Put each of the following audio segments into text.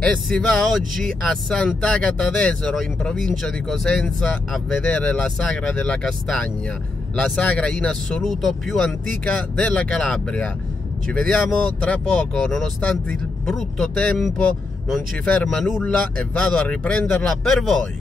e si va oggi a Sant'Agata d'Esero in provincia di Cosenza a vedere la sagra della castagna, la sagra in assoluto più antica della Calabria. Ci vediamo tra poco, nonostante il brutto tempo non ci ferma nulla e vado a riprenderla per voi.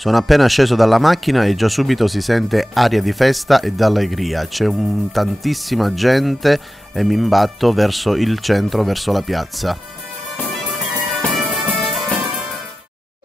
Sono appena sceso dalla macchina e già subito si sente aria di festa e d'allegria. C'è tantissima gente e mi imbatto verso il centro, verso la piazza.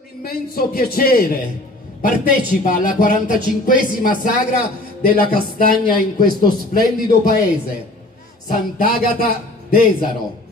Un immenso piacere partecipa alla 45esima sagra della castagna in questo splendido paese, Sant'Agata d'Esaro,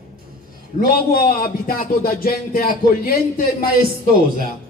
luogo abitato da gente accogliente e maestosa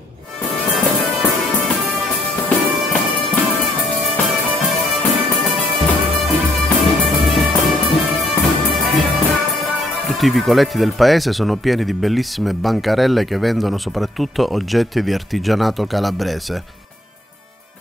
Tutti i vicoletti del paese sono pieni di bellissime bancarelle che vendono soprattutto oggetti di artigianato calabrese.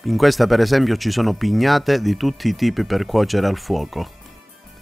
In questa per esempio ci sono pignate di tutti i tipi per cuocere al fuoco.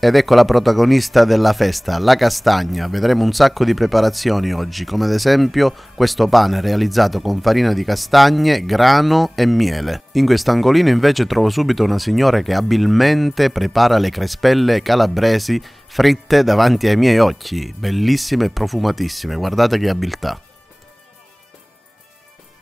Ed ecco la protagonista della festa, la castagna. Vedremo un sacco di preparazioni oggi, come ad esempio questo pane realizzato con farina di castagne, grano e miele. In quest'angolino invece trovo subito una signora che abilmente prepara le crespelle calabresi fritte davanti ai miei occhi, bellissime e profumatissime, guardate che abilità.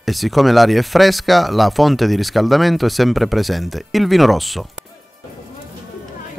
E siccome l'aria è fresca, la fonte di riscaldamento è sempre presente, il vino rosso.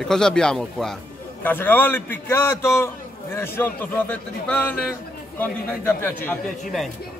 Che cosa abbiamo qua? Caciocavallo impiccato, viene sciolto sulla fetta di pane, condimenti a piacere. A piacimento.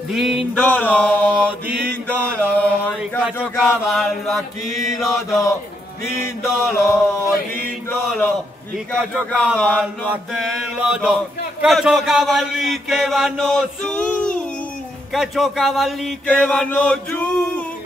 Dindolo, dindolo, il caciocavallo a chi lo do. Dindolo, dindolo, il caciocavallo a te lo do. Caciocavalli che vanno su, caciocavalli che vanno giù.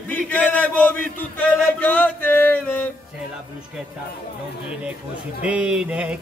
Michele muovi tutte le catene. Se la bruschetta non viene così bene.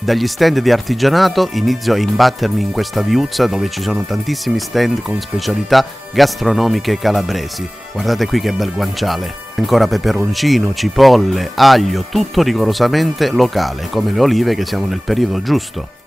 Dagli stand di artigianato inizio a imbattermi in questa viuzza dove ci sono tantissimi stand con specialità gastronomiche calabresi. Guardate qui che bel guanciale. Ancora peperoncino, cipolle, aglio, tutto rigorosamente locale, come le olive che siamo nel periodo giusto.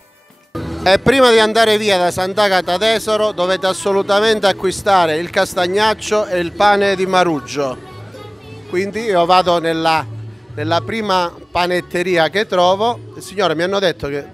E prima di andare via da Sant'Agata d'Esoro dovete assolutamente acquistare il castagnaccio e il pane di Maruggio. Quindi io vado nella, nella prima panetteria che trovo. Signore mi hanno detto che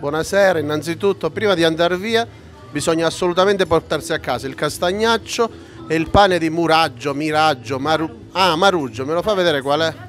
buonasera, innanzitutto prima di andare via bisogna assolutamente portarsi a casa il castagnaccio e il pane di Muraggio, Miraggio, Maru... ah Maruggio, me lo fa vedere qual è?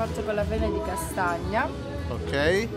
Fatto con la farina di castagna, Ok, eh,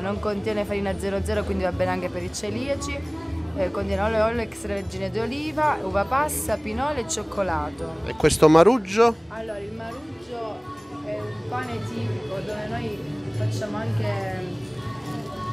non contiene farina 00 quindi va bene anche per i celiaci, eh, contiene olio, olio extravergine di oliva, uva passa, pinoli e cioccolato. e questo Maruggio? Allora il maruggio è un pane tipico dove noi facciamo anche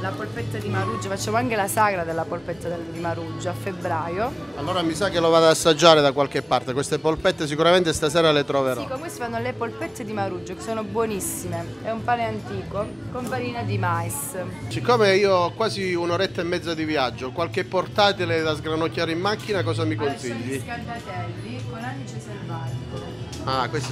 la polpetta di maruggio, facciamo anche la sagra della polpetta di maruggio a febbraio. Allora mi sa che lo vado ad assaggiare da qualche parte, queste polpette sicuramente stasera le troverò. Sì, con questo fanno le polpette di maruggio che sono buonissime, è un pane antico con farina di mais. Siccome io ho quasi un'oretta e mezza di viaggio, qualche portatile da sgranocchiare in macchina, cosa mi Allora, sono gli consigli? scaldatelli con anice selvatico. Ah, questi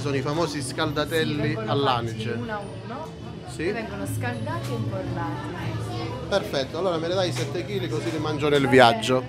sono i famosi Sì, scaldatelli fatti all'anice. Uno a uno, Sì? vengono scaldati e infornati. Perfetto, allora me ne dai 7 kg così li mangio nel viaggio.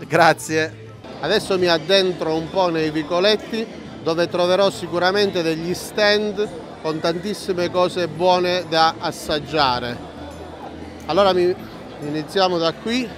Grazie. Adesso mi addentro un po' nei vicoletti dove troverò sicuramente degli stand con tantissime cose buone da assaggiare. Allora mi- iniziamo da qui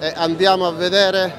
e andiamo a vedere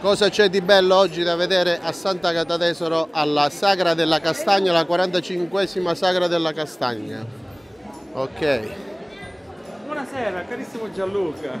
cosa c'è di bello oggi da vedere a Santa Catadesoro alla Sagra della Castagna, la 45esima Sagra della Castagna. Ok. Buonasera, carissimo Gianluca.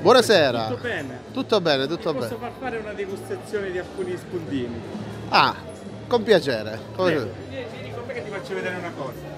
Buonasera. Tutto bene? Tutto bene, tutto Posso bene. far fare una degustazione di alcuni spuntini? Ah, con piacere. Come- Vieni, vieni con me che ti faccio vedere una cosa.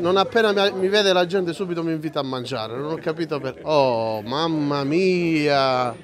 Non appena mi, mi vede la gente subito mi invita a mangiare, non ho capito per... Oh, mamma mia!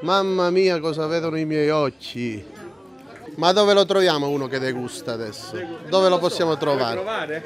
Mamma mia cosa vedono i miei occhi! Ma dove lo troviamo uno che degusta adesso? Dove lo possiamo trovare? provare?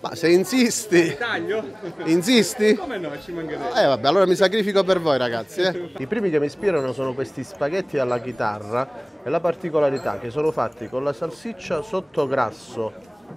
Ma se insisti, Taglio? insisti? Come no, ci mancherebbe. Eh vabbè, allora mi sacrifico per voi ragazzi. eh. I primi che mi ispirano sono questi spaghetti alla chitarra e la particolarità che sono fatti con la salsiccia sotto grasso,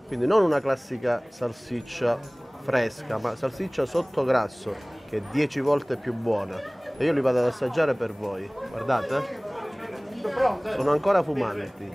quindi non una classica salsiccia fresca, ma salsiccia sotto grasso che è 10 volte più buona. E io li vado ad assaggiare per voi. Guardate. Sono ancora fumanti.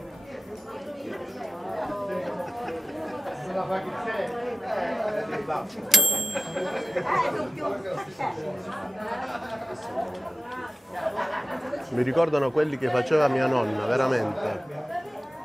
Mi ricordano quelli che faceva mia nonna, veramente.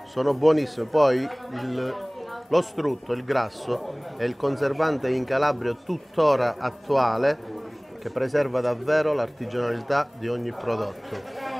Sono buonissimi. Poi il- lo strutto, il grasso, è il conservante in Calabria tuttora attuale che preserva davvero l'artigianalità di ogni prodotto.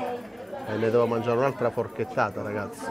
E ne devo mangiare un'altra forchettata, ragazzi.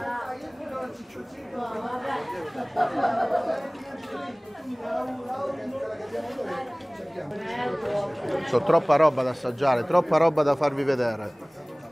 C'ho troppa roba da assaggiare, troppa roba da farvi vedere.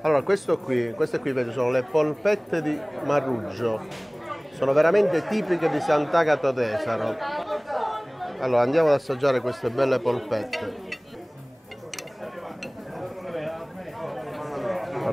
Allora, questo qui, queste qui vedo sono le polpette di Marruggio. Sono veramente tipiche di Sant'Agato d'Esaro. Allora, andiamo ad assaggiare queste belle polpette.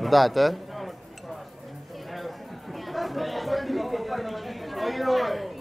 Guardate.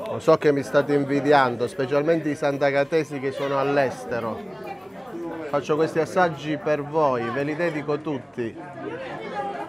Lo so che mi state invidiando, specialmente i santagatesi che sono all'estero. Faccio questi assaggi per voi, ve li dedico tutti.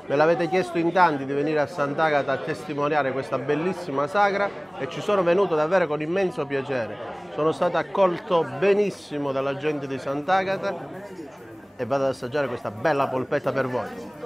Me l'avete chiesto in tanti di venire a Sant'Agata a testimoniare questa bellissima sagra e ci sono venuto davvero con immenso piacere. Sono stato accolto benissimo dalla gente di Sant'Agata e vado ad assaggiare questa bella polpetta per voi.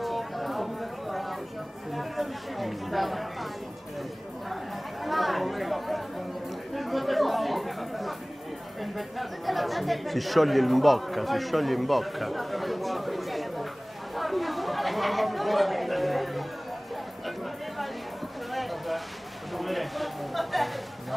Si scioglie in bocca, si scioglie in bocca.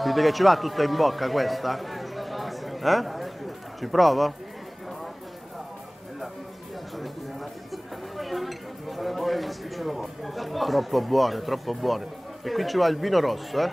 Dite che ci va tutta in bocca questa? Eh? Ci provo? Troppo buone, troppo buone. E qui ci va il vino rosso, eh?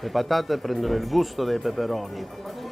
Le patate prendono il gusto dei peperoni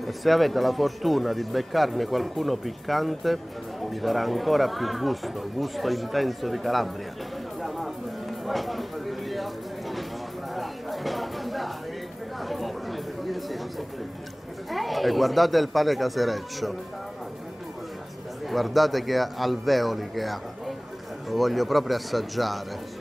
e se avete la fortuna di beccarne qualcuno piccante vi darà ancora più gusto, gusto intenso di Calabria. E guardate il pane casereccio, guardate che alveoli che ha, lo voglio proprio assaggiare.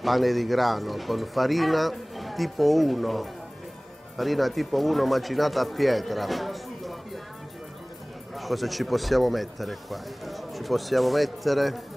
Pane di grano con farina tipo 1, farina tipo 1 macinata a pietra. Cosa ci possiamo mettere qua? Ci possiamo mettere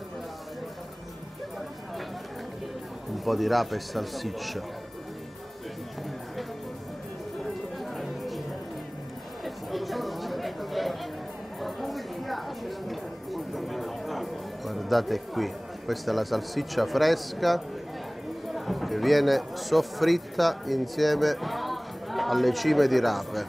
un po' di rape e salsiccia. Guardate qui, questa è la salsiccia fresca che viene soffritta insieme alle cime di rape.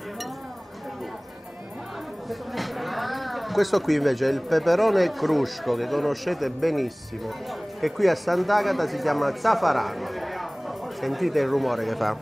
Questo qui invece è il peperone crusco che conoscete benissimo, che qui a Sant'Agata si chiama zafarano. Sentite il rumore che fa.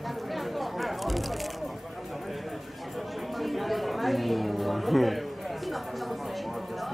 Mm.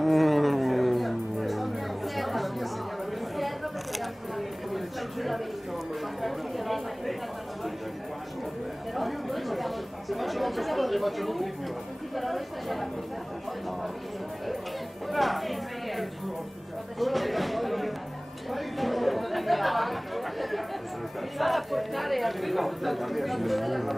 Mm.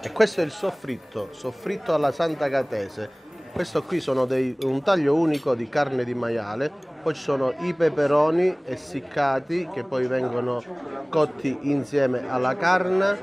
E questo è il soffritto, soffritto alla Santa Catese. Questo qui sono dei- un taglio unico di carne di maiale, poi ci sono i peperoni essiccati che poi vengono cotti insieme alla carne,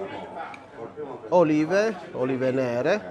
olive, olive nere.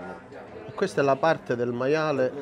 E questa è la parte del maiale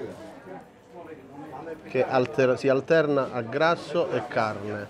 che alter- si alterna a grasso e carne,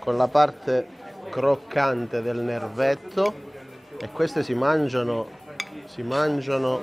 con la parte croccante del nervetto e queste si mangiano, si mangiano,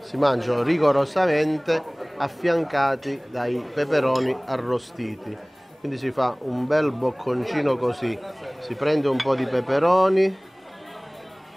si mangiano rigorosamente affiancati dai peperoni arrostiti. Quindi si fa un bel bocconcino così, si prende un po' di peperoni,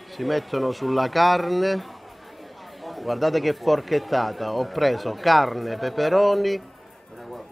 si mettono sulla carne, guardate che forchettata, ho preso carne, peperoni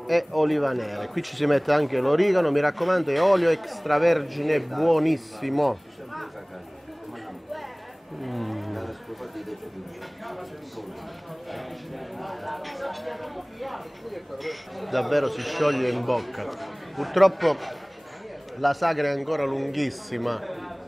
e oliva nera. Qui ci si mette anche l'origano, mi raccomando è olio extravergine buonissimo. Mm. Davvero si scioglie in bocca. Purtroppo la sagra è ancora lunghissima,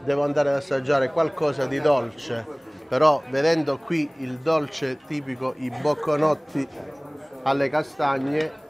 devo andare ad assaggiare qualcosa di dolce, però vedendo qui il dolce tipico, i bocconotti alle castagne,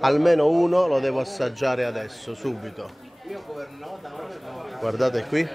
almeno uno lo devo assaggiare adesso, subito. Guardate qui,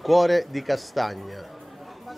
cuore di castagna,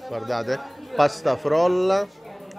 guardate, pasta frolla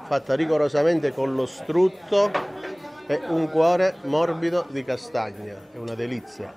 fatta rigorosamente con lo strutto e un cuore morbido di castagna, è una delizia.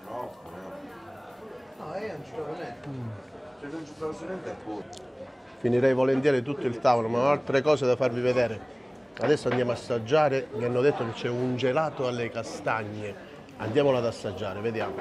Finirei volentieri tutto il tavolo, ma ho altre cose da farvi vedere. Adesso andiamo a assaggiare, mi hanno detto che c'è un gelato alle castagne. Andiamolo ad assaggiare, vediamo.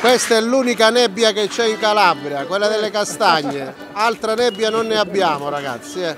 Questa è l'unica nebbia che c'è in Calabria, quella delle castagne. Altra nebbia non ne abbiamo, ragazzi. Eh.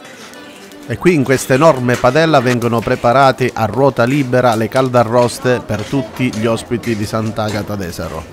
E qui in questa enorme padella vengono preparati a ruota libera le caldarroste per tutti gli ospiti di Sant'Agata d'Esero.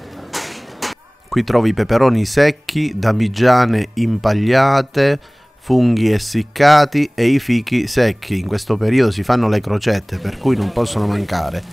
Qui trovi i peperoni secchi, damigiane impagliate, funghi essiccati e i fichi secchi. In questo periodo si fanno le crocette, per cui non possono mancare.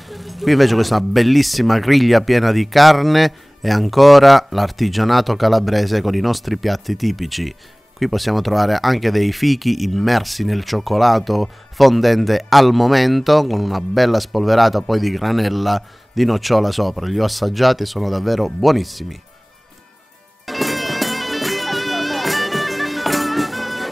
Qui invece questa bellissima griglia piena di carne e ancora l'artigianato calabrese con i nostri piatti tipici. Qui possiamo trovare anche dei fichi immersi nel cioccolato fondente al momento, con una bella spolverata poi di granella di nocciola sopra. Li ho assaggiati e sono davvero buonissimi.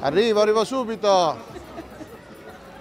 Arrivo, arrivo subito.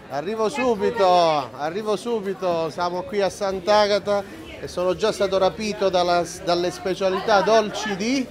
Arrivo subito, arrivo subito. Siamo qui a Sant'Agata e sono già stato rapito dalla, dalle specialità dolci di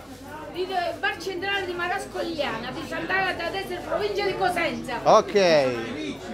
di bar centrale di Marascogliana di Sant'Agata Desel, provincia di Cosenza. Ok.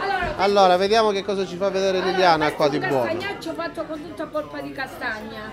Allora, allora, vediamo che cosa ci fa vedere Liliana allora, qua di buono. Castagnaccio fatto con tutta polpa di castagna.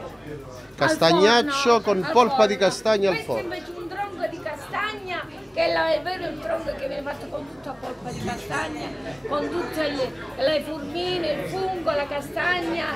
Castagnaccio con polpa forno. di castagna al forno. Questo invece un tronco di castagna che è, la, è vero il tronco che viene fatto con tutta polpa di castagna, con tutte le, le formine, il fungo, la castagna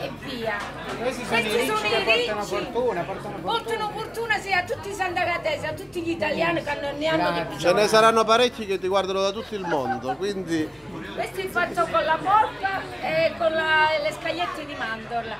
e via. Questi sono Questi i ricci sono che portano fortuna, portano fortuna. Portano fortuna sì, a tutti i sandagatesi, a tutti gli italiani che ne hanno di più. Ce ne saranno parecchi che ti guardano da tutto il mondo, quindi... Questo è fatto con la polpa e con la, le scagliette di mandorla.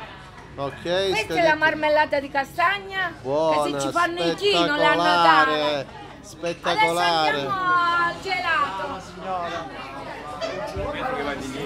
Ok, Questa scagliette. è la marmellata di castagna Buona, che se ci fanno i G non l'hanno data. Spettacolare. Adesso al gelato.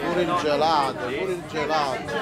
Pure il gelato, pure il gelato.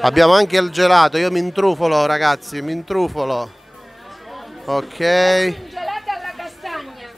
Abbiamo anche il gelato, io mi intrufolo ragazzi, mi intrufolo. Ok. Gelato alla castagna.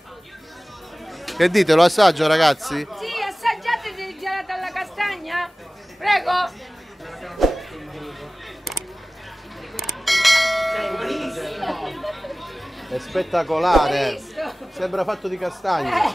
Che dite, lo assaggio ragazzi? Sì, assaggiate il gelato alla castagna. Prego. È spettacolare. Sembra fatto di castagna. Eh,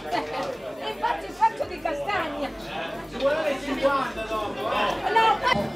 infatti è fatto di castagna.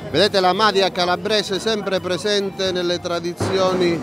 Vedete la madia calabrese sempre presente nelle tradizioni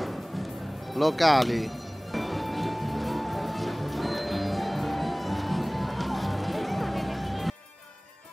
locali.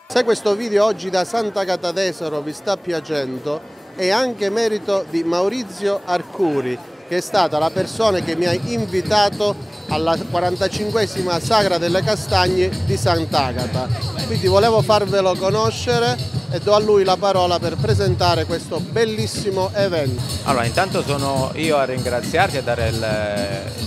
Se questo video oggi da Santa Catadesero vi sta piacendo è anche merito di Maurizio Arcuri che è stata la persona che mi ha invitato alla 45esima Sagra delle Castagne di Sant'Agata. Quindi volevo farvelo conoscere e do a lui la parola per presentare questo bellissimo evento. Allora, intanto sono io a ringraziarti e dare il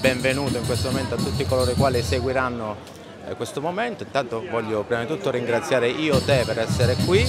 benvenuto in questo momento a tutti coloro i quali seguiranno eh, questo momento. Intanto voglio prima di tutto ringraziare io te per essere qui,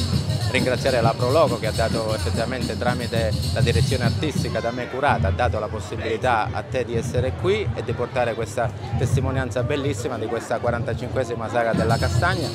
ringraziare la Prologo che ha dato effettivamente tramite la direzione artistica da me curata, ha dato la possibilità a te di essere qui e di portare questa testimonianza bellissima di questa 45esima saga della Castagna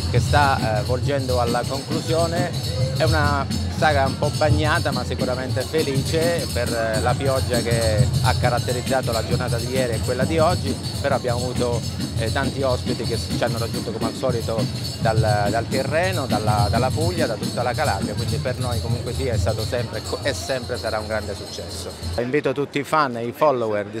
che sta eh, volgendo alla conclusione. È una saga un po' bagnata ma sicuramente felice per eh, la pioggia che ha caratterizzato la giornata di ieri e quella di oggi, però abbiamo avuto eh, tanti ospiti che ci hanno raggiunto come al solito dal, dal Tirreno, dalla, dalla, Puglia, da tutta la Calabria, quindi per noi comunque sì è stato sempre e sempre sarà un grande successo. Invito tutti i fan e i follower di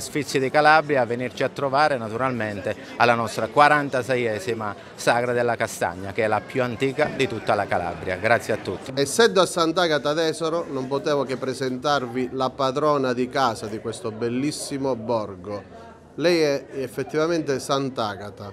Sfizi di Calabria a venirci a trovare naturalmente alla nostra 46esima Sagra della Castagna che è la più antica di tutta la Calabria. Grazie a tutti. Essendo a Sant'Agata d'Esoro non potevo che presentarvi la padrona di casa di questo bellissimo borgo. Lei è effettivamente Sant'Agata.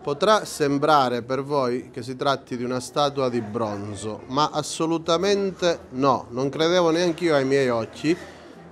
Potrà sembrare per voi che si tratti di una statua di bronzo, ma assolutamente no, non credevo neanche io ai miei occhi,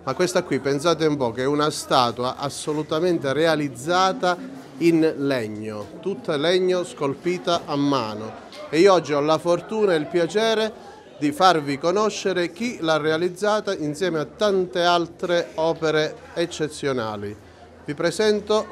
ma questa qui pensate un po' che è una statua assolutamente realizzata in legno, tutta legno scolpita a mano. E io oggi ho la fortuna e il piacere di farvi conoscere chi l'ha realizzata insieme a tante altre opere eccezionali. Vi presento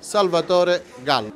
Salvatore Gallo.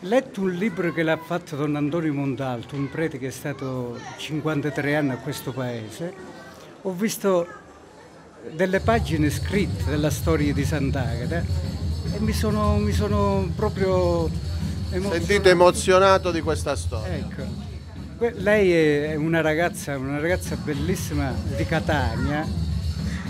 Letto un libro che l'ha fatto Don Antonio Montalto, un prete che è stato 53 anni a questo paese, ho visto delle pagine scritte della storia di Sant'Agata e mi sono, mi sono proprio emozionato. Sentite emozionato di questa storia. Ecco. Lei è una ragazza, una ragazza bellissima di Catania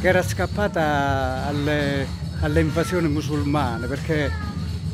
che era scappata alle, alle invasioni musulmane perché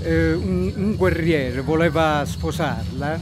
eh, un, un guerriero voleva sposarla,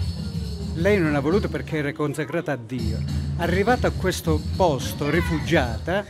lei non ha voluto perché era consacrata a Dio. Arrivata a questo posto, rifugiata,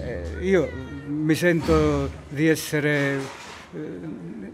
eh, io mi sento di essere eh,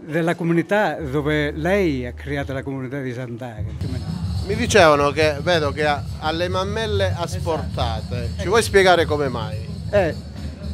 della comunità dove lei ha creato la comunità di Sant'Agata. Mi dicevano che vedo che ha, ha le mammelle asportate. Ci vuoi spiegare come mai? Eh,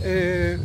eh,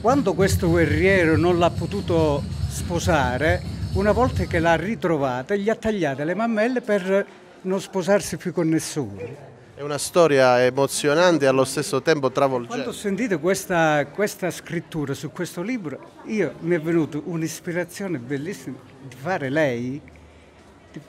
quando questo guerriero non l'ha potuto sposare, una volta che l'ha ritrovata, gli ha tagliate le mammelle per non sposarsi più con nessuno. È una storia emozionante e allo stesso tempo travolgente. Quando ho sentito questa, questa scrittura su questo libro, io mi è venuta un'ispirazione bellissima di fare lei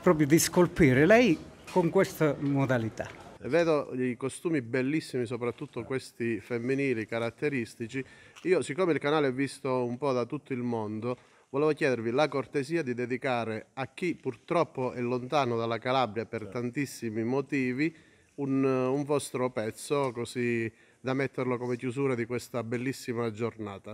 proprio di scolpire lei con questa modalità. Vedo i costumi bellissimi, soprattutto questi femminili caratteristici. Io, siccome il canale è visto un po' da tutto il mondo, volevo chiedervi la cortesia di dedicare a chi purtroppo è lontano dalla Calabria per tantissimi motivi un, un vostro pezzo, così da metterlo come chiusura di questa bellissima giornata.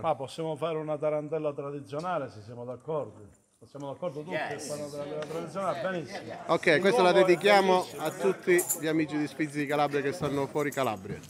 Ma possiamo fare una tarantella tradizionale se siamo d'accordo. Siamo d'accordo tutti yes. che della tradizionale? Benissimo. Ok, questa la dedichiamo a tutti gli amici di Spizzi di Calabria che stanno fuori Calabria.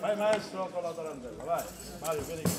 Vai maestro con la tarantella, vai. Mario, vieni qui.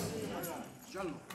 Giallo.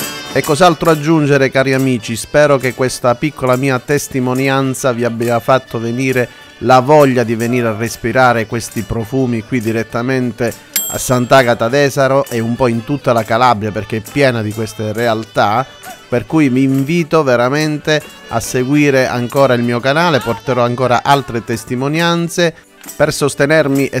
E cos'altro aggiungere cari amici? Spero che questa piccola mia testimonianza vi abbia fatto venire la voglia di venire a respirare questi profumi qui direttamente a Sant'Agata d'Esaro e un po' in tutta la Calabria perché è piena di queste realtà per cui vi invito veramente a seguire ancora il mio canale, porterò ancora altre testimonianze per sostenermi è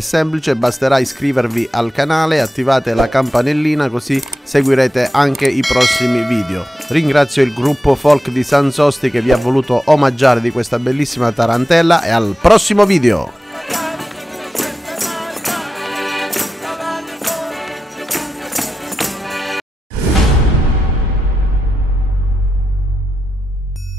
semplice, basterà iscrivervi al canale, attivate la campanellina così seguirete anche i prossimi video. Ringrazio il gruppo folk di San Sosti che vi ha voluto omaggiare di questa bellissima tarantella e al prossimo video!